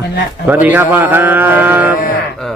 นั่นแหละสวัสดีครับพ่อครับอ่า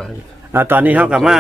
อ่าตอนนี้เท่ากับมา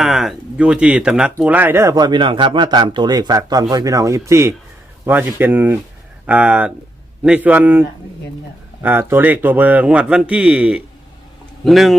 อยู่ที่ตำหนักปูไล่เด้อพ่อพี่น้องครับมาตามตัวเลขฝากตอนพ่อพี่น้องอีฟซี่ว่าจะเป็นอ่าในส่วนเห็นแล้วอ่าตัวเลขตัวเบอร์งวดวันที่หนึ่ง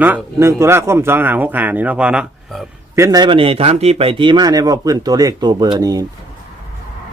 เนาะหนึ่งตุลาคมสองหาหกหานี่เนาะพ่อเนาะครับเป็นไดบันนี้ถามที่ไปที่มาเนี่ยว่าเพื่อนตัวเลขตัวเบอร์นี่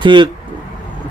ถือ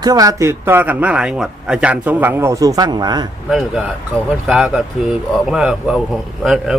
คือว่าถือต่อกันมาหลายงวด อาจารย์สมหวังเบาสู่ฟังหว่ามันก็เขาพรรษาก็ถือออกมาว่าของ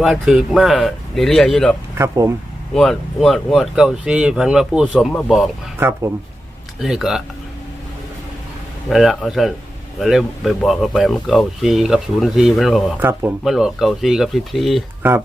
ว่าถือมาเดเรียอยู่ดอกครับผม งวดงวดงวดเก้าซีพันมาผู้สมมาบอกครับผมเลขก็นั่นแหละเอาท่านก็เลยไปบอกเขาไปมันเก้าซีกับศูนย์ซีมันบอกครับผมมันบอกเก้าซีกับสิบซีครับ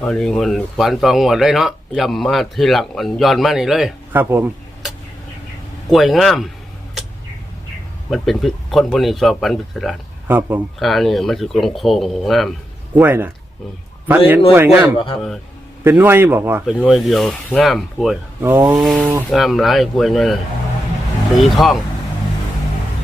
อันนี้มันฝันตองงวดได้เนาะย่ำมาที่หลังมันย้อนมานี่เลย ครับผม กล้วยงาม มันเป็นพิคนพวกนี้สอบฝันพิสดารครับผมคานี่มันสิโครงโครงงามกล้วยน่ะอืมฟันเห็นกล้วยงาม เออเป็นหน่วยบอกว่าเป็นหน่วยเดียวงามกล้วย โอ้งามหลายกล้วยนั่นน่ะสีทอง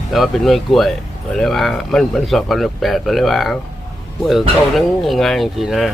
แล้วว่าเป็นหน่วยกล้วยก็เลยว่า มันมันสอบกันแปลกก็เลยว่าเอ้ากล้วยเข้านึงง่ายๆสินะ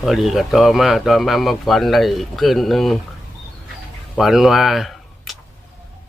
พอดีก็ต่อมาต่อมามาฝันได้ขึ้นหนึ่งฝันว่า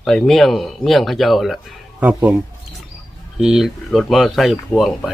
ไปเมี่ยงเมี่ยงเขาเจ้าแหละครับผมขี่รถมอเตอร์ไซค์พ่วงไป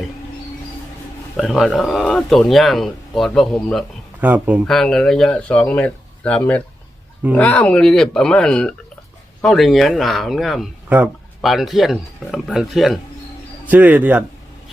ไปหอดอ๋อต้นย่างกอดบ่ห่มแล้วครับผมห่างกันระยะสองเมตรสามเมตรอืมงามกันเลยประมาณเข้าได้เงี้ยหนาวงามครับปานเทียนปานเทียน ชื่อเดียด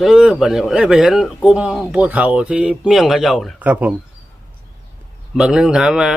ซื้อบัดนี้ได้ไปเห็นกลุ่มผู้เฒ่าที่เมี่ยงเขาเจ้าน่ะครับผม บางหนึงถามมา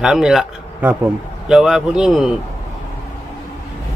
ถามนี่ละครับผมเจ้าว่าผู้ยิ่ง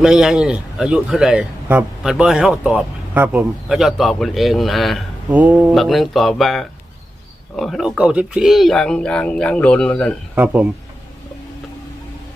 ไม่ใหญ่นี่อายุเท่าไหร่ครับผัดบ่ให้เขาตอบครับผมเขาเจะตอบกันเองนะโอ้บางหนึงตอบว่าอ๋อเราเก่าสิบสี่อย่างอย่างอย่างโดนแล้วนั่นครับผม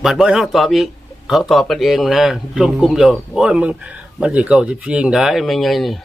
บัดบ่อยเขาตอบอีก เขาตอบกันเองนะสมกุมเดียวโอ้ยมึงมันสิเก่าสิบสี่ยังได้ไม่ไงนี่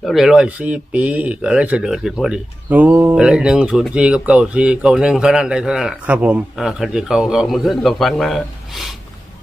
เราได้ร้อยสี่ปีก็เลยเสด็จขึ้นพอดีโอ้ก็เลยหนึ่งศูนย์สี่กับเก้าสี่เก้าหนึ่งเท่านั้นได้เท่านั้นอะครับผม อ่าคันที่เขาเขามาขึ้นกับฟันมา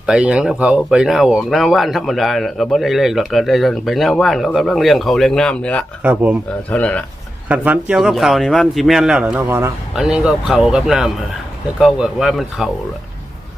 ไปอย่างนั้นเขาไปหน้าหวอกหน้าว่านธรรมดาแหละก็บ่ได้เลขหรอกก็ได้เท่านั้นไปหน้าว่านเขากำลังเลี้ยงเขาเลี้ยงน้ำนี่ละครับผมเออเท่านั้นละขัดฟันเกี่ยวกับเขานี่ว่านสีแม่นแล้วเหรอเนาะพอเนาะอันนี้ก็เข่ากับน้ำอะถ้าเขากับว่ามันเข่าละ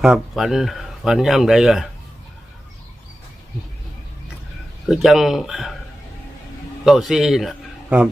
ครับฝันฝันย่ำใดก็คือจังเก้าซี่น่ะ ครับ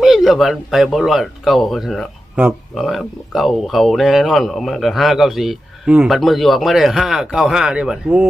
มีแต่ฝันไปบ่รอดเก้าเขาเถอะครับ ประมาณเก้าเขาแน่นอนออกมาก็ห้าเก้าสี่ อืม บัดมือสิออกมาได้ห้าเก้าห้าได้บัดโอ้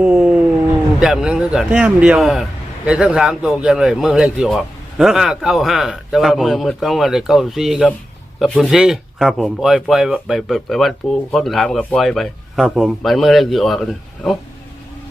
แต้มหนึงคือกันแต้มเดียว ออได้ทั้งสามตัวเกันเลยมือเลขที่ออกเออ ห้าเก้าห้าแต่ว่าครับผมมือมือต้องว่าได้เก้าสี่กับกับศูนย์สี่ครับผม ปล่อยปล่อยไปไปไปวัดปูคนถามกับปล่อยไปครับผม บัดมือเลขที่ออกกันเอ้า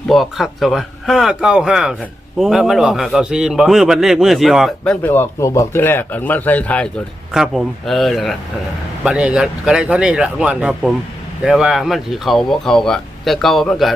บอกคักซะว่าห้าเก้าห้าท่านโอ้มันมันออกห้าเก้าสี่บอกมือบันเลขมือสีออกมันไปออกตัวบอกที่แรกอันมันใส่ท้ายตัวนี้ ครับผม เออนั่นน่ะนั่นน่ะบัดนี้ก็ก็ได้เท่านี้ละงวดคนี้รับผม แต่ว่ามันสีเขาบ่เขาก็แต่เก่ามันก็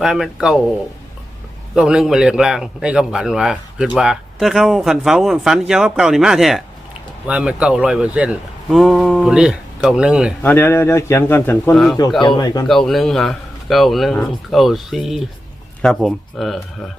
ว่ามันเก่าเก้าหนึงมาเรียงล่างในคำฝันว่าคือว่า ถ้าเขาขันเฝ้าฟันเกี่ยวกับเก่านี่มาแท้ว่ามันเก้าร้อยเปอร์เซ็นต์โอ้คนนี้เก้าหนึ่งเลยเอาเดี๋ยวเดี๋ยวเดี๋ยวเขียนก่อนสันคนที่โจกเขียนไว้ก่อนเก้าหนึ่งฮะเก้าหนึ่งเก้าสี่ครับผม เออฮะ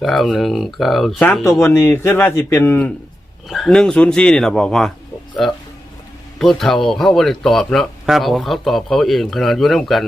เก้าหนึ่งเก้าสามตัวบนนี้คิดว่าสิเป็นหนึ่งศูนย์สี่นี่แหละบอกพ่อเออ ผู้เฒ่าเขาบ่ได้ตอบเนาะครับเขาผม เขาตอบเขาเองขนาดอยู่น้ำกัน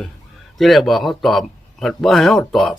ที่แรกบอกเขาตอบผัดว่าให้เขาตอบ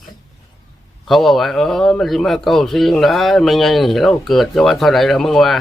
เขาบอกว่าเออมันสิมาเก้าสี่ยังได้ไม่ไงนี่เราเกิดจะว่าเท่าไหร่ละมึงว่า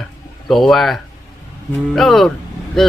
โตว่า อืม แล้วได้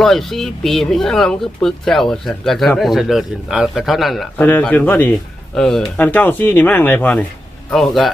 ร้อยสี่ปีไม่ยังเรามันก็ปึกแซวสันก็ครัจะบได้ผม เสด็จหินอ่าก็เท่านั้นล่ะแสดงขึ้นก็ดี เออ อันเก้าซี่นี่มั่งไรพอนี่เอาก็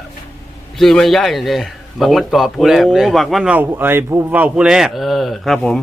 ซื้อไม่ย่ายเนี่ยบักมันตอบผู้แรกเลยโอ้บักมันเว้าไอ้ผู้เว้าผู้แรก เออ ครับผม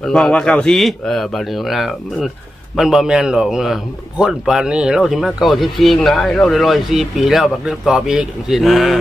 มันบอกว่าเก้าซี่เออบัดนี้เวลามันมันบ่แม่นหรอกนะคนปานนี้เราสิมาเก้าสิบสี่ยังได้เราได้ร้อยสี่ปีแล้วบักนึงตอบอีกสิอืนะ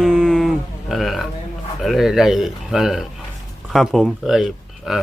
มนั่นน่ะก็เลยได้นั่นน่ะครับผมเคยอะ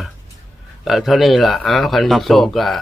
ก็เท่านี้ล่ะอ้าวคันครัที่บผมโศกอะ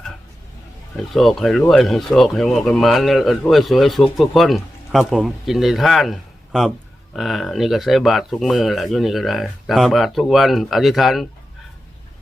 ให้โศกให้รวยให้โศกให้หมกกันหมานเนี่ยเอิ้นรวยสวยสุขทุกคน ครับผม กินได้ท่าน ครับ อ่า นี่ก็ใส่บาตรทุกมือแหละอยู่นี่ก็ได้ตักครับบาตรทุกวัน อธิษฐาน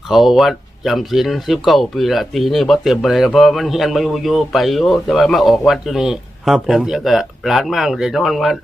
เขาวัด จำศีลสิบเก้าปีละปีนี้บ่เต็มไปเลยเพราะมันเฮียนมาอยู่อยู่ไปอยู่แต่ว่ามาออกวัดอยู่นี่ครับผมแล้วเที่ยก็หลานมากได้นอนวัด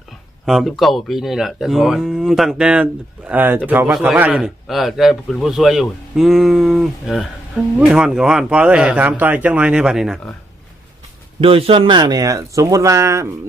คครับสิบเก้าปีนี่แหละแต่อืถอนมตั้งแต่เอ่อเขาวัดเขาว่าอยู่นี่ เออแต่เป็นผู้ช่วยอยู่อืมเออไม่ฮ้อนก็ฮ้อนพอเอ้ยเออให้ถามต่อยจังหน่อยในบัดนี้นะเออ โดยส่วนมากเนี่ย สมมุติว่า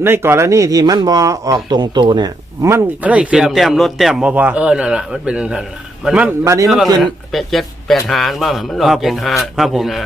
ในกรณีที่มันบ่ออกตรงตัวเนี่ย มันเคยขึ้นแต้มลดแต้มบ่พอ เออนั่นแหละมันเป็นทันล่ะมันบัดนี้มันขึ้นแปดเจ็ดแปดหารบ้างมันหลอครักบผมเจ็ดหาครับผม นะ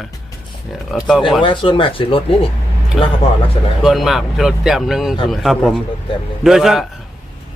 เนี่ยเราต้องแสดงว่าว่าส่วนมากสิรถนี่นี่ลักษณะลักษณะส่วนมากรถแต้มหนึงใช่ไหมครับผมรถเต็มเลยโดยส่วน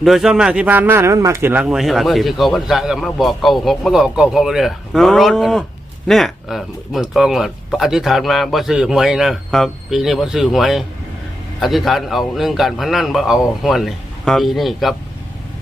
โดยส่วนมากที่ผ่านมาเนี่ยมันมาขึ้นหลักหน่วยให้หลักเมื่อสิบ ที่เขาพรรษากันมาบอกเก้าหกมันก็บอกเก้าหกเลยอ๋อ รถอะ เนี่ยอ่าเมื่อต้องอะอธิษฐานมาบ่ซื้อหวยนะครับ ปีนี้บ่ซื้อหวยอธิษฐานเอาเรื่องการพนันบ่เอาห้วนนี่ครับปีนี้กับ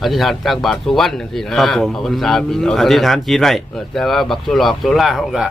อธิษฐานจากบาทสุวรรณจังซี่นะครับผมเอาพรรษาปีนี้เอธิษฐานจีดไว้ เออแต่ว่าบักสุหลอกสุล่าเขาก็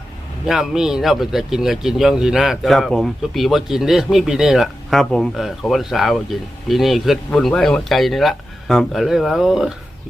ย่ามมีแนวเป็นแต่กินก็กินย่องสินะแต่ครัว่าบผมทุกปีบ่กินเด้มีปีนี้ล่ะครับผมเออเขาพรรษาบ่กินปีนี้คือบุญไหวหัวใจนี่ละ ครับ ก็เลยว่าโอ้ยห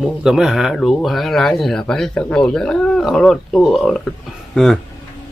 มูก็มาหาดูหาหลายนี่ล่ะไปสักโบจังนะเอารถตู้เอารถเออ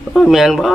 โอ้ยแม่นบ่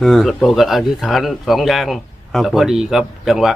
เออก็โตกับอธิษฐานสองอย่างครับแล้วผมพอดีครับ จังหวะ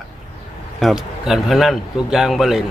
ครับการพนันทุกอย่างบ่เล่น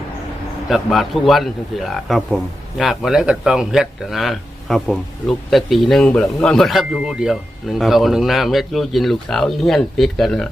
ตักบาททุกวันจังซี่ล่ะครับผมยากมาแล้วก็ต้องเฮ็ดอะนะครับผม ลูกแต่ตีหนึงบ่ล่ะนอนบ่รับอยู่ผู้เดียวหนึ่งครับเขาผม หนึ่งน้ำเฮ็ดอยู่กินลูกสาวอีเฮียนติดกันน่ะ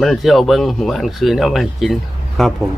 มันเที่ยวเบิ่งหมู่บ้านซื้อน้ำมาให้กิน ครับผม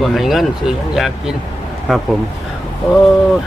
ก็ให้เงินซื้อหยังอยากกิน ครับผม โอ้ย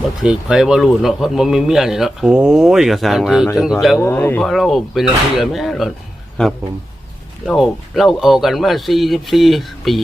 บ่ถือไผบ่รู้เนาะคนบ่มีเมียนี่เนาะโอ้ยก็สร้างอันมาถือเนาะจังพ่อจะโอ้เอ้ยเพราะเราเป็นนาทีละแม่เนาะครับผม เราเราเอากันมา44ปี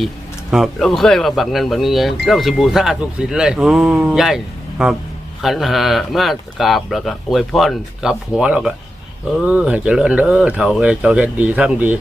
ครับเราบ่เคยมาบักนั้นบักนี้ไงเราสิบูชาทุกศีลเลยอ๋อย้ายครับ ขันหามากราบแล้วก็อวยพรกับหัวแล้วก็ เออ ให้เจริญเด้อเถ่าเอ้ยเจ้าเฮ็ดดีทำดี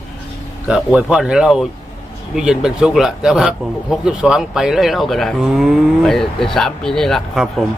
ก็อวยพรให้เรา อยู่เย็นเป็นสุขละแต่ว่าหกสิบสองไปเลยเราก็ได้ อืมไปได้สามปีนี่ละครับผม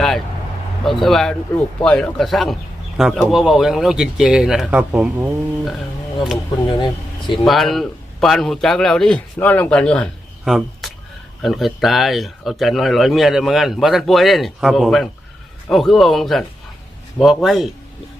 ได้บอกคือว่าลูกปล่อยแล้วก็สร้างครับเราผมเบาๆยังเรากินเจนะครับผมโอ้ว่ามันคุณอยู่ในศีลปานปานหูจักแล้วดินอนนำกันอยู่หันครับคันใครตายเอาจันน้อยร้อยเมียได้มางั้นบ่ทันป่วยได้นี่ครับผม อกแงเอาคือว่าองสันบอกไว้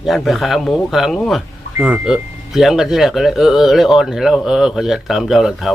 ย่านไปขาหมูขางัวเออเออเถียงกันที่แรกก็เลยเออเออเลยอ่อนให้เราเออเขาจะตามเจ้าละเท่า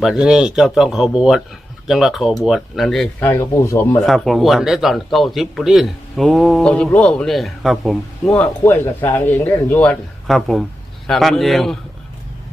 บัดที่นี่เจ้าต้องเขาบวชจังว่าเขาบวชนั่นดิท่านก็ผู้สมมาแล้วครับผมอ้วคนรับได้ตอนเก้าสิบปุรินโอ้เก้าสิบโลปุนี่ครับผมงัวคุ้ยกับสร้างเองได้ยวดครับผมสร้างปั้นมืเองหนึ่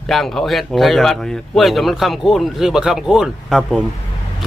จ้างเขาเฮ็ดโอ้ไทยวัดจ้างเขาเฮ็ดคุ้ยแต่มันคำคูนซื้อมาคำคูนครับผม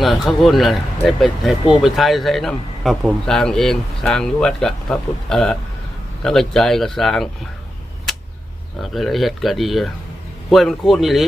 อ่าข้าวคูนน่ะได้ไปให้ปูไปไทยใส่น้ำครับผมสร้างเองสร้างอยุวัดกับพระพุทธเอ่อทั้งกระจายก็สร้างอ่า ก็เลยเฮ็ดก็ดีกล้วยมันคูดนี่ลิ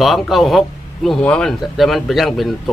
สองเก้าหกนู่หัวมัน แต่มันเป็นยังเป็นโต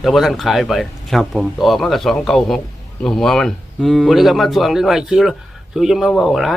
แต่ว่าท่านขายไป ครับผมต่ออกมากับสองเก้าหกนู่หัวมันอืมวันนี้ก็มาทวงได้หน่อยคิดแล้วชูจะมาเว่าอะไร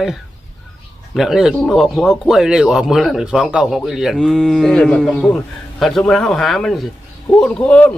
เนี่ยเลขมาออกหัวกล้วยเลขออกมือนั่นสองเก้าหกอีเลียนอืมนี่มันคำพูดขันสมมติเขาหามันสิคุณคุณ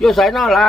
อยู่สายนอนละ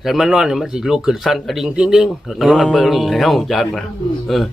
แต่มันนอนเนี่ยมันสิลุกขึ้นสั้นกระดิ่งติ้งดิ้งนอนเบิ่งนี่ให้เฮาจักนะเออ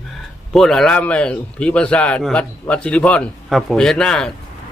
พูดอารามไปผีประสาทวัดวัดสิริพรครับผม ไปเห็นหน้า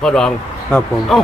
พ่อดอง ครับผม เอ้า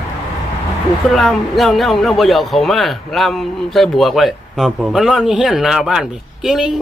กูขึ้นลามแนวแนวแนวบ่อยากเข้ามาลามใส่บวกไว้ ครับผม มันนอนอยู่เฮียนหน้าบ้านไปกิ้งลิง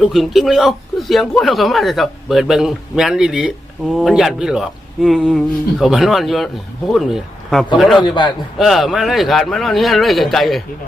ลุกขึ้นกิ้งลิงเอ้าคือเสียงคนเข้ามาแต่เท่าเปิดเบิ่งแม่นดีโอ้ ๆมันยันพี่หลอก อืมอืมอืมเขามานอนอยู่พูดนี่ครับผเขามไม่นอนอยู่บ้านเออ มาเลยขาดมานอนเฮียนเลยไกล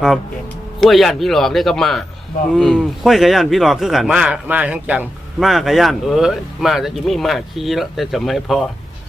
ครับๆขั้วยันพี่หลอกได้ก็มา อืมค่อยกระย่านพี่หลอกคือกัน มามาทั้งจัง มากระย่านเออมาแต่จะไม่มาขี้แล้วแต่จะไม่พอ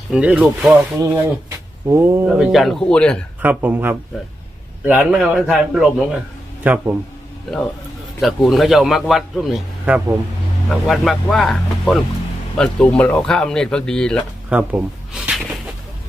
มันได้ลูกพ่อคุณยังไงโอ้แล้วเป็นจันคู่เนี่ยครับผมครับ หลานแม่วันทายมันหลบลงมาครับผม แล้วตระกูลเขาเจ้ามักวัดทุ่มนี่ครับผม มักวัดมักว่าคนบรรตุมมันเอาข้ามเนตรพักดีละครับผม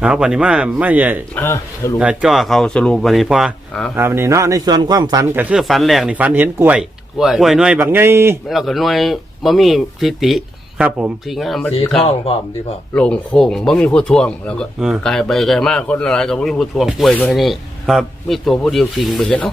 เอาวันนี้มาไม่ใหญ่อ่าสรุปอ่าจ่อเขาสรุปวันนี้พออ่าอ่าวันนี้เนาะในส่วนความฝันก็คือฝันแรกนี่ฝันเห็นกล้วย กล้วยกล้วยหน่วยบักไงแล้วก็หน่วย บ่มีทิติครับผม ที่งามมันสีทองพร้อมที่พ่อลงโค้งบ่มีผู้ทวง แล้วก็อืม กลายไปกลายมาคนอะไรก็บ่มีผู้ทวงกล้วยหน่วยนี่ครับมีตัวผู้เดียวสิงไปเห็นเอ้า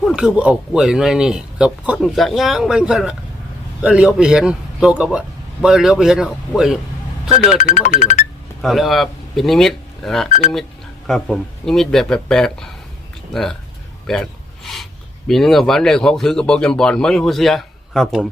คนคือบ่เอากล้วยหน่วยนี่กับคนกะย่างไปซั่นน่ะก็เลี้ยวไปเห็นตัวก็ว่าบ่เลี้ยวไปเห็นเอ้ากล้วยถ้าเดินถึงพอดีมันครับแล้วว่าเป็นนิมิตนะนิมิต ครับผมนิมิตแบบแปลกๆนะแปลกปีนึงก็ฝันได้ของถือกับบอกยันบอลไม่มีผู้เสีย ครับผม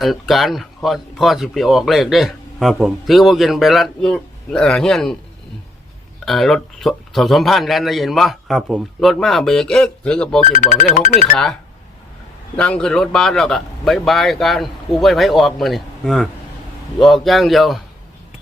อันการพ่อพ่อสิไปออกเลขเด้ ครับผม ถือบอกยันไปรัดอยู่เอ่อเฮียนอ่ารถสสสมพันธ์แลนด์ได้ยินบ่ครับผม รถมาเบรกเอ๊ะถือกระโปรงจิบบอกเลขหกมีขา นั่งขึ้นรถบัสแล้วก็บายบายกันกูไว้ไผออกมานี่อ่า ออกอย่างเดียว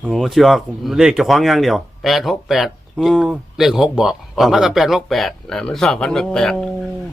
โอ้ที่ว่าเลขเจะคว้าของอย่างเดียวแปดหกแปดอืม เลขหกบอกออกมาครักับบผม แปดหกแปดนะมันสอบพันแปด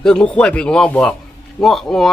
คืองูคุ้ยไปงอบอกงองัว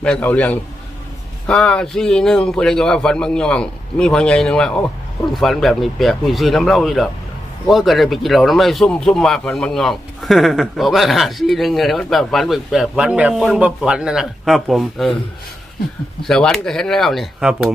แม่เต่าเลี้ยง ห้าสี่หนึ่งผู้ใดก็ว่าฝันบางย่อง มีพ่อใหญ่หนึ่งว่าโอ้คนฝันแบบนี้แปลกคุยซื้อน้ำเหล้าอยู่ดอกว่าก็ได้ไปกินเหล้าน้ำไม่ซุ่มซุ่มว่าฝันบางย่อง บอกว่าหาสี่หนึ่งไงมันแบบฝันแปลกๆฝันแบบคนบ่ฝันนะนะครับผม เออสวรรค์ก็เห็นแล้วเนี่ยครับผม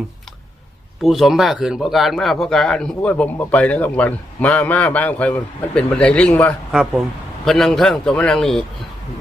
ผู้สมภาคขืนเพราะการมาเพราะการโอ้ยผมบ่ไปนะครับวัน มามาบ้างคอยมันเป็นบันไดลิงวะครับผมเพิ่นนั่งเทิงตัวมานั่งนี่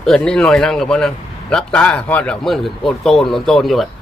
เอิ้นนิดหน่อยนั่งกับมานั่งรับตาฮอดแล้วมื่นขึ้นโอนโตนโอนโตนอยู่บัดอ่า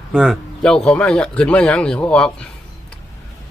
เจ้าเขอมาเนี่ยขึ้นมาหยังนี่พวกออก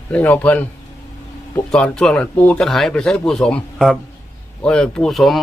เลยเนาะเพิ่นปุ๊ตอนช่วงนั้นปู่จะหายไปใช้ปู่สม ครับโอ้ยปู่สม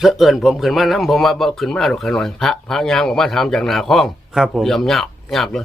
เสะเอิ้นผมขึ้นมานํผมมาบ่ขึ้นมาดอกขน่อยพระพระยางออกมาถามจากหน้าคลองครับผมเยี่ยมหยาบหยาบอยู่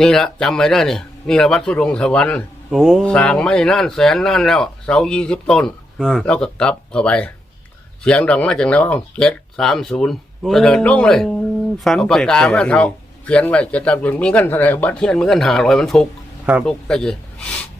นี่ละจำไว้ได้นี่นี่ละวัดสุดงสวรรค์โอ้สร้างไม่น่านแสนน่านแล้ว เสายี่สิบต้นอ่าแล้วก็กลับเข้าไป เสียงดังมาจากไหนวะเจ็ดสามศูนย์กระเดินลงเลยฟันเอาแปลปากกามาเท่า เขียนไว้เจ็ดสามศูนย์มีเงินเท่าไหร่บัตรเทียนมีเงินหาร้อยมันถูกครับถูกได้จี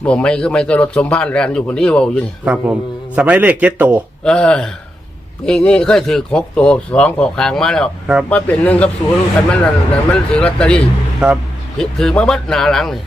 บอกไม่คือไม่ตลดสมพานแรนอยู่คนนี้เว่าอยู่นี่ครับผม สมัยเลขเจ็ดโต เออนี่นี่เคยถือหกตัวสองขอคางมาแล้วครับมาเป็นหนึ่งกับศูนย์คันมันนั่นนั่นมันถือลอตเตอรี่ครับถือมาบัดหนาหลังนี่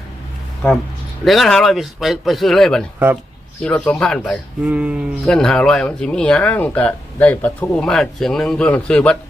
ครับ เดี๋ยวเงินหาร้อยไปไปไปซื้อเลยบัดนี้ครับขี่รถสมพานไปอืม เงินหาร้อยมันสิมีหยังก็ได้ปะทูมาเสียงหนึ่งด้วยมันซื้อบัตร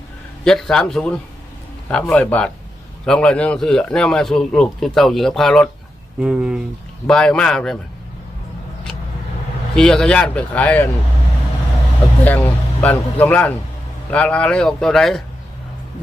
เจ็ดสามศูนย์สามร้อยบาท สองร้อยหนึ่งซื้อแนวมาสู่ลูกสู่เต้าหญิงกับพารถอืมบายมากเลยมันขี่จักรยานไปขายอันตะแกงบ้านกำลันลาลาเลยออกตัวใด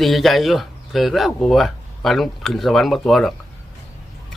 ดีใจอยู่ถือแล้วกูว่าฝันขึ้นสวรรค์มาตัวหรอก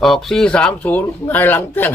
ออกสี่สามศูนย์นายหลังแต่ง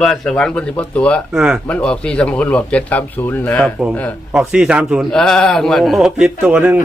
ว่าสวรรค์เป็นสิบตัวอ่ามันออกสี่สามศูนย์บอกเจ็ดสามศูนย์นะครับผม เออ ออกสี่สามศูนย์เออ โอ้มันโหผิดตัวหนึ่ง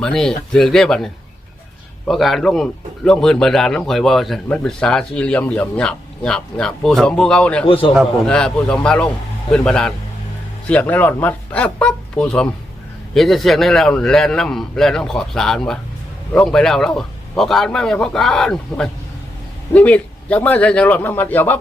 มานี่ถือได้บัดนี่ เพราะการล่องล่องพื้นบาดาลน้ำข่อยว่าซั่นมันเป็นสาสี่เหลี่ยมเหลี่ยมหยาบหยาบหยาบผู้สมผู้เก่าเนี่ยผู้สมครับผมเออผู้สมพาลงพื้นบาดาลเสียกในรอดมัดแป๊บปั๊บผู้สมเห็นแต่เสียกในแล้วแลนน้ำแลนน้ำขอบสารวะลงไปแล้วแล้วเพราะการไม่ไม่เพราะการไม่นิมิตจากมาจากรถมามัดเอี่ยวปั๊บ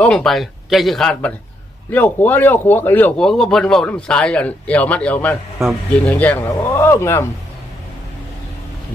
ลงไปใจสิขาดบัดนี้เลี้ยวขวาเลี้ยวขวาก็เลี้ยวขวาก็ว่าเพิ่นเว่าน้ำสายอันเอี่ยวมัดเอี่ยวมา ครับยิงแย่งๆแล้วโอ้งาม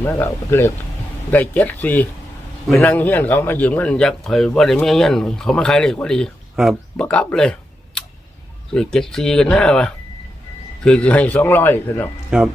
แม่ก็เอาเหล็กได้เจ็ดสี่ไปนั่งเฮี้ยนเขามายืมเงินยักข่อยว่าได้เมียเฮี้ยนเขามาขายเหล็กว่าดีครับบักลับเลยซื้อเจ็ดสี่กันหน้าวะคือจะให้สองร้อยสนอกครับ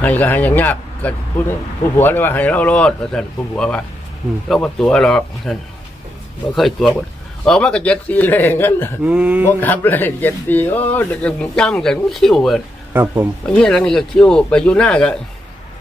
ให้ก็ให้อยังยากกับผู้นี้ผู้ผัวเลยว่าให้เราโลดว่าท่านผู้ผัวว่าอืมเรามาตัวหรอกท่านไม่เคยตัวบ่ออกมากับเจ็ดสี่เลยอย่างนั้นอืมพวกขับเลยเจ็ดสี่โอ้เดี๋ยวจะย่ำกันมันคิ้วเลยครับผมบางทีแล้วนี่ก็คิ้วไปอยู่หน้าก็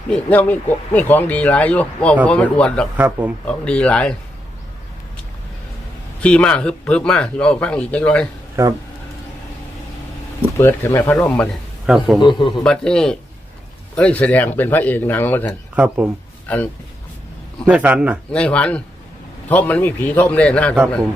มีแนวมีกมีของดีหลายอยู่ว่าครับว่ามันผมอวดดอกครับ ผมของดีหลาย ขี่มาฮึบฮึบมาที่เราฟังอีกจังเลยครับ เปิดแค่แม่พัดลมมาเนี่ยครับผม บัดนี้ก็เลยแสดงเป็นพระเอกหนังมาท่านครับผม อันในฝันน่ะ ในฝันทอมมันมีผีทอมแน่หน้าคทอรัมบนั้นผม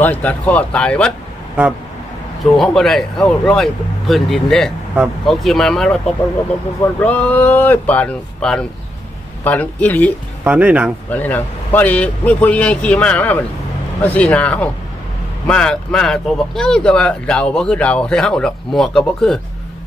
ร้อยตัดข้อตายวัดครับ สู่ห้องก็ได้เขาร้อยพื้นดินเด้ครับ เขาขี่มามาร้อยปปปปปปร้อยปานปานปานอิลิฝันในหนังปานนี้นะพอดีมีคุยยังไงขี่มามาบัดนี้มาสีหนาวมามาตัวบอกยังแต่ว่าเดาบ่คือเดาใช่เฮาดอกหมวกก็บ่คือ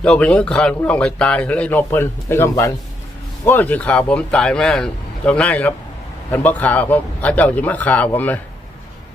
เจ้าเป็นยังขาดน้องไปตายเลยนบเพิ่นในคำฝันโอ้ยสิขาผมตายแม่นเจ้านายครับท่านบ่ขาผมอาเจ้าสิมาขาผมไหม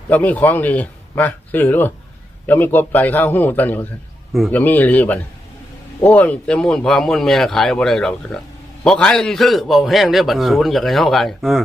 เจ้ามีของดีมาซื้อด้วย เจ้ามีกบไก่ข้าวหู้ตอนนี้ว่าซั่นอืมเจ้ามีอีหลีบัดนี้โอ้ยแต่มุ่นพ่อมุ่นแม่ขายบ่ได้ดอกซั่นน่ะบ่ขายก็สิซื้อบ่แห้งได้อบัตรศูนย์อยากให้เฮาขายอ่า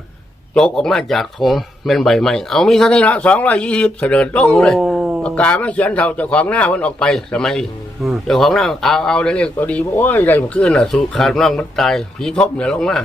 จกออกมาจากถุงเป็นใบไม้เอามีเท่านี้ละ220เสด็จลงเลยโอ้ปากกามาเขียนเท่าเจ้าของหน้ามันออกไปสมัยอืมเจ้าของนั่งเอาเอาได้เรียกตัวดีบอกโอ้ยได้มาขึ้นอะสุขาดน้องมันตายผีทบเนี่ยลงมา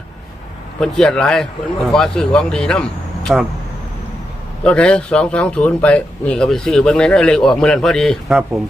เพิ่นเครียดหลายเพิ่นมาขอซื้อของดีน้ครับำเจ้าเทสองสองศูนย์ไป นี่ก็ไปซื้อเบิ่งในนั้นเลขออกเมื่อนั้นพอดีครับผม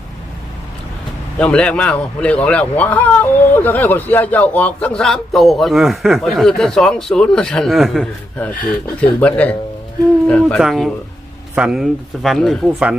ยังมาแรกมากเลขออกแล้วว้าวจะให้คนเสียเจ้าออกทั้งสามโตเขาเออเขาซื้อแค่สองศูนย์นะท่านเอออ่าถือถือเบิดได้เออฝันสั่งคิวฝันฝันนี่ผู้ฝัน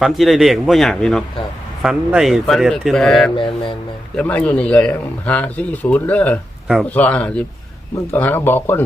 ฝันที่ได้เด็กบ่ยากพี่เนาะครับ ฝันได้เสด็จขึ้นแมมานแมนแมนแมนแต่มาอยู่นี่ก็ยังหาสี่ศูนย์เด้อครับซอยหาสิบมึงต้องหาบอกคน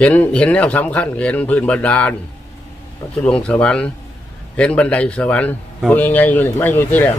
เห็นเห็นแนวสำคัญ เห็นพื้นบาดาล พระดวงสวรรค์ เห็นบันไดสวรรค์พูดง่ายๆอยู่นี่ไม่อยู่ที่แรก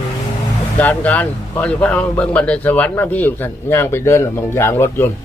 การการพอจะพาเอาเบิ้งบันไดสวรรค์มาพี่สันย่างไปเดินน่ะมองยางรถยนต์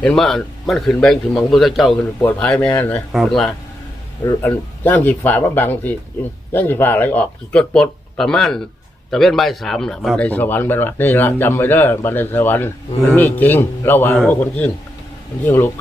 เห็นว่ามันขึ้นแบงถึงมองพระเจ้าขึ้นไปปวดภายแม่นะเป็นว่าอันย่างสีฝามาบังสิย่างสีฝาอะไรออกสิจดปลดประมาณตะเวนใบายสามน่ะบันไดสวรรค์เป็นว่านี่ละจำไว้เด้อบันไดสวรรค์มันมีจริงเราว่าว่าคนจริง คนจริงลูก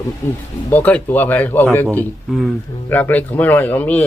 บ่เคยตัวไปว่าครับเรื่องผมจริงอืมรักเล็กเขาไม่น้อยก็มี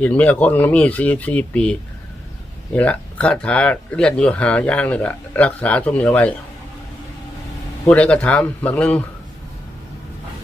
ดินเมียคนก็มีสี่สี่ปี นี่ละคาถาเลียนอยู่หาอย่างนี่ละรักษาสมเนียไว้ ผู้ใดก็ถามบางนึง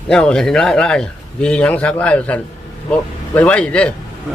แนวเห็นไล่ไล่ดีหยังสักไล่สันบอกไว้ไว้เด้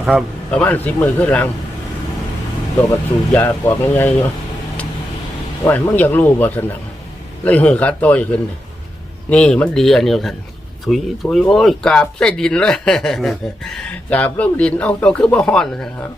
ครับ ประมาณสิบมือขึ้นหลัง ตัวปัสสูบยากรอกยังไงอยู่ว่ามึงอยากรู้บ่สนังเลยหือขาโต้ยขึ้น นี่มันดีอันนี้ท่านถุยถุยโอ้ยกราบใส่ดินเลยกราบลงดินเอาตัวคือบ่ฮ้อนนะครับ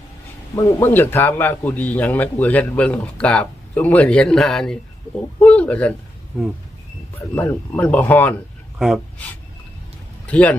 มึงมึงอยากถามว่ากูดีหยังไหมกูเห็นเบิ่งกราบจนเมื่อเห็นหน้านี่โอ้ยว่าซั่นอืมมันมันบ่ฮ้อนครับ เทียน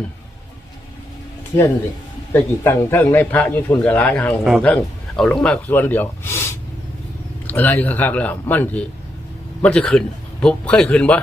เทียนสิแต่กี่ตังเทิงในพระอยุทุนกับร้ายทางเทิงเอาลงมาส่วนเดียว อะไรก็คักแล้ว มันสิมันจะขึ้นผมเคยขึ้นบ่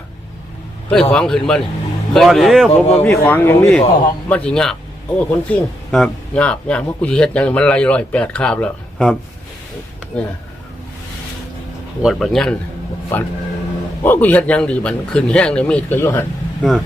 เคยขวางขึ้นบ่นี่เคบ่ยเด้อผมบ่มีขวางอย่างนี้มันสิงาบโอ้คนจริงครับงาบงาบมันกูสิเฮ็ดหยังมันไล่ร้อยแปดคาบแล้วครับ เนี่ยงวดบักยันบักฟันโอ้กูเฮ็ดหยังดีมันขึ้นแห้งในมีดก็อยู่หั่น อ่า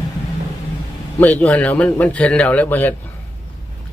ไม่อยู่หันแล้วมันมันเข็นแล้วแล้วบ่เฮ็ด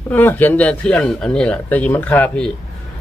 เออเห็นแต่เทียนอันนี้แหละแต่ที่มันคาพี่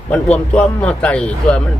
มันบวมตัวมาไตตัวมัน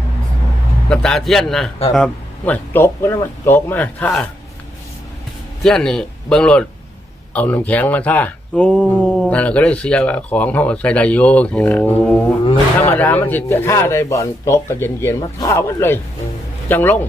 น้ำตาเทียนนะครับ ครับไม่จกก็นะมันจกมาท่า เทียนนี่เบิ่งรถเอาน้ำแข็งมาท่าโอ้นั่นแหละก็ได้เสียว่าของเฮาใส่ได้โยงโอ้ธรรมดามันสิท่าได้บ่อนจกก็เย็นๆมาท่าวัดเลย จังลง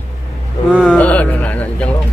เอเอออนั่นน่ะนั่นจังลง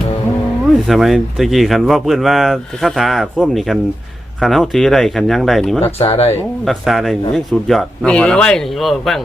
เออโอ้ยสมัยตะกี้คันว่าเพื่อนว่าคาถาอาคมนี่คันคันเฮาถือได้คันยังได้นี่มันรักษาได้โอ้รักษาได้นี่ยังสุดยอดเนาะนี่ว่าไม่ล่ะไหวนี่ว่าฟัง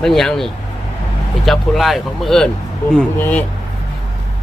มันหยังนี่ไปจับผู้ร้ายของมือเอิญผู้อืมผู้นี้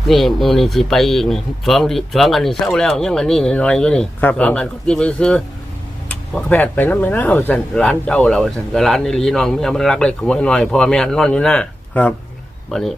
นี่มือนี่สิไปอีกนี่สองดิสองอันนี้เศร้าแล้วยังอันนี้น้อยๆอยู่นี่ครับสองผมอันก็กินไปซื้อพอแพทย์ไปน้ำไม่น่าสันร้านเจ้าเราสันก็ร้านนี่ลีน้องเมียมันรักเล็กขโมยน้อยพ่อแม่นอนอยู่หน้าครับวันนี้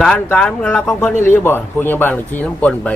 ตาลตาลมันรักของเพิ่นนี่ลีบ่ผู้ใหญ่บ้านก็ขี่น้ำกลนไป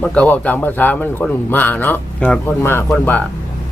มันก็เว่าตามภาษามันคนมาเนาะครับ คนมาคนบ้า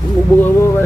บูบูบูไป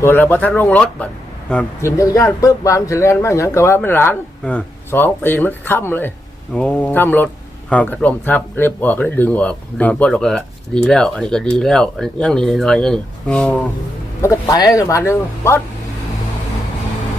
ตัวเราบัทันลงรถบัด ครับทีมจักรยานปุ๊บวามเฉลนมาอย่างกับว่ามันหลานอ่าสองปีนมันค่ำเลยโอ้ค่ำรถครับกระลมทับเล็บออกแล้วดึงออก ดึงครับ ปลดออกแล้วล่ะดีแล้ว อันนี้ก็ดีแล้วอันนี้ยังนี่น้อยๆอย่างนี่โอ้มันก็แตะกันบาดหนึงป๊อด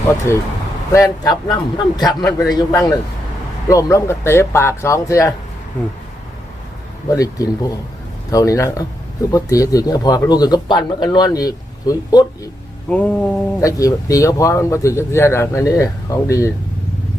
ก็ถือแลนจับน้ำน้ำจับมันไปในยุคนั่งหนึ่งลมแล้วมันก็เตะปากสองเสีย อืมไม่ได้กินพวกเท่านี้นะเอ้าคือพอตีถึงเนี่ยพอลูกขึ้นก็ปั้นมันก็นอนอีกสุยปุ๊ดอีก โอ้ตะกี้ตีก็พอมันมาถึงจะเสียดักนั่นนี่ของดี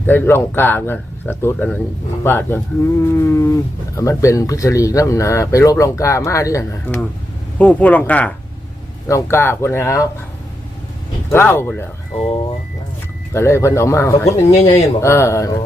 ได้ลองกลางนะสตุดอันนั้นฟาดยังอืมมันเป็นพิษลีกน้ำหนาไปลบลองกามาดินะอ่าผู้ผู้ลองกล้าลองกาคนแล้วเล่าคนแล้วโอ้ก็เลยเพิ่นเอามาตะกุดมันใหญ่ๆเห็นบ่เออโอ้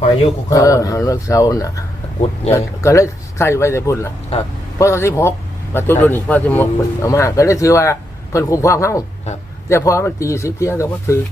หอยอยู่คุกเอเข้าอเอาเลิกเสาน่ะตะกุดใหญ่ก็เลยใส่ไว้แต่พุ่นล่ะครับเพราะตอนที่พกปัจจุบันนี่เพราะที่พกเพิ่นเอามาก็เลยถือว่าเพิ่นคุ้มครองเฮาครับ แต่พอมันตีสิบเทียก็บ่ถือ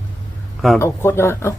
ครับ เอาโคตรนะเอา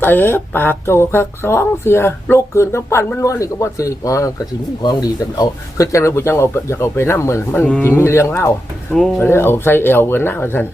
เตะปากโจคักสองเสียลูกคืนก็ปั้นมันนวลนี่ก็บ่ถืออ๋อก็สิมีของดีแต่เอาคือจังเลยบ่จังเอาไปอยากเอาไปนำมันมันสิมีเลี้ยงเล่าโอ้ก็เลยเอาใส่แอวเบิ่นหน้าว่าซั่น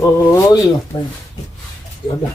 โอ้ยมันเดี๋ยวนะ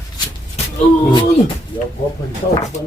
โอ้ยเดี๋ยวพอเพิ่นเข้าเพิ่น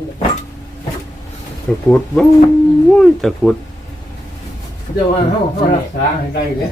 ตะกรุดโอ้ยตะกรุดเดี๋ยวว่าเฮาเฮารักษาให้ได้เด้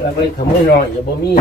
แล้วก็ขโมยน้อยอย่าบ่มี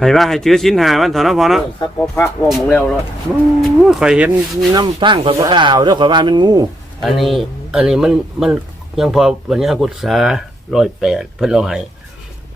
ให้ว่าให้ถือศีลหาวันเถอะเนาะพอเนาะครับก็พระว่าหมองแล้วเนาะโอ้ยข่อยเห็นน้ำตั้งข่อยบ่กล้าเอาเด้อข่อยว่ามันงูอันนี้ อันนี้มันมันยังพอปัญญากุศาร้อยแปดเพิ่นเอาให้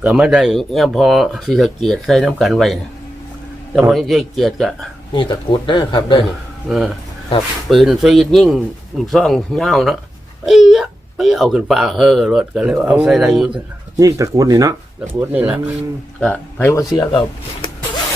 ก็มาได้ยังพอสิสะเกียรติใส่น้ำกันไว้นะแต่พอสิสะเกียรติก็นี่ตะกุดเด้อครับเด้อนี่เออครับปืนสยิดยิ่งลูกซ่องยาวเนาะไอ้ยะไปเอาขึ้นฟ้าเฮ้อรถก็เลยว่าเอาใส่ได้อยู่นี่ตะกรุดนี่เนาะตะกรุดนี่แหละก็ไผว่าเสียกับ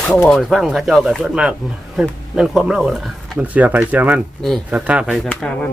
เขาบอกให้ฟังเขาเจ้ากับส่วนมากมันนั่นความเล่าล่ะ มันเสียไปเสียมันนี่ศรัทธาไปศรัทธามัน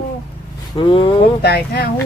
อืมตายข้าหู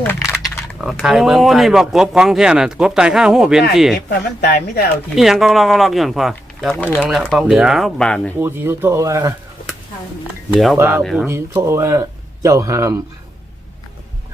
เอาทายเบิ่งโอ้ทายนี่บอกกบของแท้น่ะกบตายข้าหูเป็นที่เก็บแต่มันตายไม่ได้เอาทีนี่หยังก็ลอกก็ลอกอยู่นั่นพอจากมันหยังแล้วของดีเดี๋ยวบานนี่ผู้ที่โทษว่าเดี๋ยวว่าบานนี่ผู้เนาะที่โทษว่า เจ้าห้าม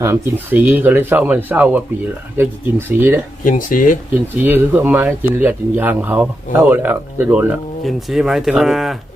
ห้ามกินสีก็เลยเศร้ามันเศร้าว่าปีละเจ้าจะกินสีเด้กินสีกินสีคือเครื่องไม้กินเลือดกินยางเขาเศร้าแล้วจะโดนแล้วกินสีหมายถึงว่า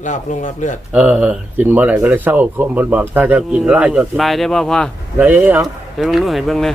ลาบลงลาบเลือด เออ กินเมื่อไหร่ก็เลยเศร้าเขามันบอกถ้าจะกินไล่จะบายได้บ่พ่อไรเอะเดี๋ยวเบิ่งดูให้เบิ่งแหน่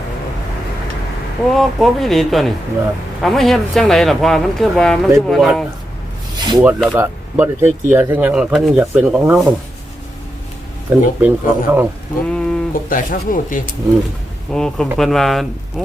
โอ้กบอีหลีตัวนี้เออเอามาเฮ็ดจังไดล่ะพ่อมันคือว่ามันคือว่าไปบวชเราบวชแล้วก็บ่ได้ใช้เกียร์ใช่ยังหรอกเพิ่นอยากเป็นของเฮาเพิ่นอยากเป็นของเฮา อืมพวกตายข้าวหูตีอืมโอ้คือเพิ่นว่าโอ้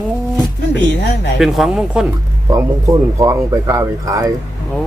มันดีทางไหนเป็นของมงคลของมงคลของไปค้าไปขาย โอ้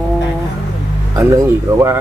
อันนึงอีกก็ว่า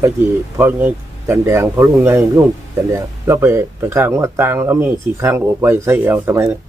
ตะกี้พ่อไงจันแดงพ่อลุงไงลุงจันแดงแล้วไปไปข้างว่าตังแล้วมีขี่ข้างโอบไว้ใส่เอวสมัยนั้น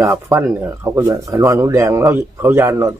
ดาบฟันเนี่ยเขาก็จะนอนหนูแดงแล้วเขายานนอน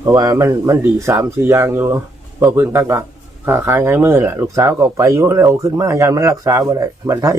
เพราะว่ามันมันดีสามสี่อย่างอยู่เพราะเพื้นตั้งกะค้าขายไงมือแหละลูกสาวก็ไปอยู่แล้วเอาขึ้นมายานมันรักษาบ่ได้มันไทย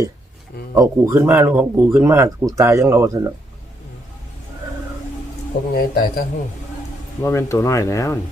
เอากูขึ้นมาลูกของกูขึ้นมากูตายยังเอาสนอกพวกไงตายข้าวหูว่าเป็นตัวน้อยแล้วนี่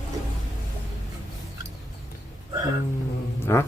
อืมเนาะ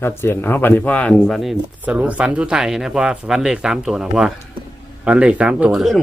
ชัดเจนเอาบัดนี้พ่ออันบัดนี้สรุปฝันทุกไทายนะพ่อฝันเลขสามตัวนะพ่อฝันเลขสามเมื่ตัวอนะคืน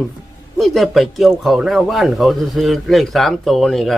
ไม่ได้ไปเกี่ยวเขาหน้าว่านเขาซื้อๆเลขสามโตวนี่ก็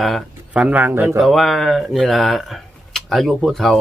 ฝันวางได้มันก็ก็ว่านี่ล่ะอายุผู้เฒ่า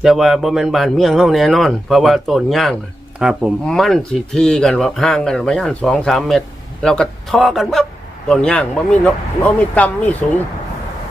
แต่ว่าบ่แม่นบ้านเมี่ยงเฮาแน่นอน เพราะว่าต้นย่าง ครับผม มันสิทีกันว่าห่างกันประมาณ2 3เมตร เราก็ท่อกันปั๊บต้นย่างบ่มีเนาะบ่มีต่ำมีสูง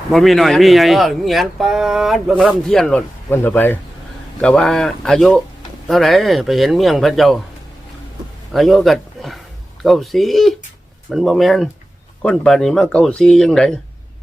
บ่มีหน่อยมีใหญ่เออมีงานปาดเบิ่งลำเทียนรถมันต่อไปก็ว่าอายุเท่าไหร่ไปเห็นเมี่ยงพระเจ้า อายุก็เก้าสีมันบ่แม่นคนป่านนี้มาเก้าสียังได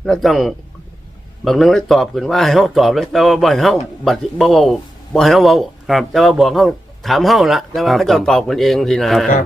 แล้วต้องบางนึงเลยตอบขึ้นว่าให้เฮาตอบเลยแต่ว่าบ่ให้เฮาบัดบ่เว้าบ่ให้เฮาเว้าครับแต่ว่าบอกเฮา ถามเฮาละแต่ว่าครับ เขาเจ้าตอบกันเองทีนะครับครับ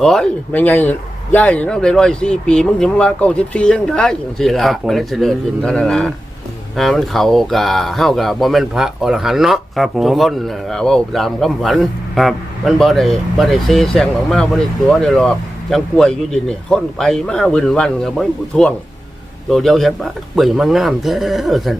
โอ้ยไม่ไงย่ายนี่เราได้ร้อยสี่ปี มึงสิมาว่าเก้าสิบสี่ยังได้จังซี่ล่ะครับผม ก็เลยเสด็จขึ้นเท่านั้นล่ะอ่ามันเขากับเฮากับบ่แม่นพระอรหันต์เนาะครับผทุกมคนน่ะก็เว้าตามคำฝัน ครับ มันบ่ได้บ่ได้เซแซงออกมาบ่ได้ตัวได้หรอกจังกล้วยอยู่ดินนี่คนไปมาวินวันก็บ่มีผู้ท่วงตัวเดียวเห็นปะเปื่อยมันงามแท้ซั่น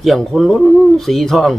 เกี่ยงคนลุ้นสีทอง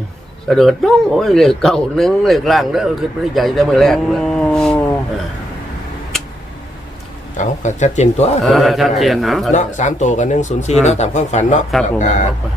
เสด็จน้องโอ้ยเลขเก้าหนึงเลขล่างเด้อขึ้นไปได้ใหญ่แต่มื้อแรกเลยโอ้เอาก็ชัดเจนตัวอ่าชัดเจนนะเนาะสามตัวกับหนึ่งศูนย์สี่เนาะตามความฝันเนาะครับผมอ่า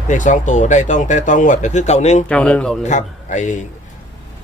เลขสองตัวได้ต้องแต่ต้องงวดก็คือเก่าหนึ่ง เก้าหนึ่ง ครับไอ้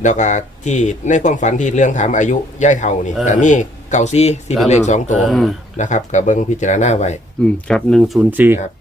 ดอกาที่ในความฝันที่เรื่องถามอายุย่ายเท่านี่เออแต่มีเก่าซี่ที่เป็นเลขสองตัวอืม นะครับกับเบิ้งพิจารณาไว้อืมครับหนึ่งศูนย์สี่ครับ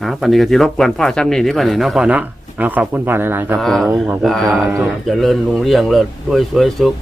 อ่าปันนี้ก็ที่รบกวนพ่อซ้ำนี่นี่ปันนี้เนาะพ่อเนาะ อ่าขอบคุณพ่อหลาย ๆ ครับผมขอบคุณครัอ่าบสุขเจริญรุ่งเรืองเลิศด้วยสวยสุข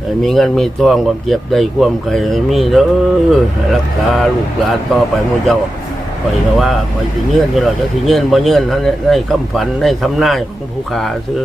ให้มีเงินมีทองความเก็บได้ความไข่ให้มีเด้อให้รักษาลูกหลานต่อไปหมู่เจ้าไปก็ว่าไปสิเงื่อนอยู่หรอกจะสิเงื่อนบ่เงื่อนเท่านั้นในคำฝันในทำนายของผู้ขาซื้อ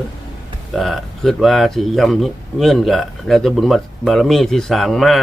ก็คิดว่าสิยำเงื่อนก็แล้วแต่บุญบารมีที่สร้างมา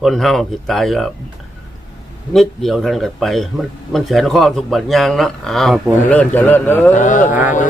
คนเฮาที่ตายก็ นิดเดียวท่านก็ไป มันมันแขนข้อทุกบัดยางเนาะอ้าวครับผม เจริญเจริญเด้อ สาธุ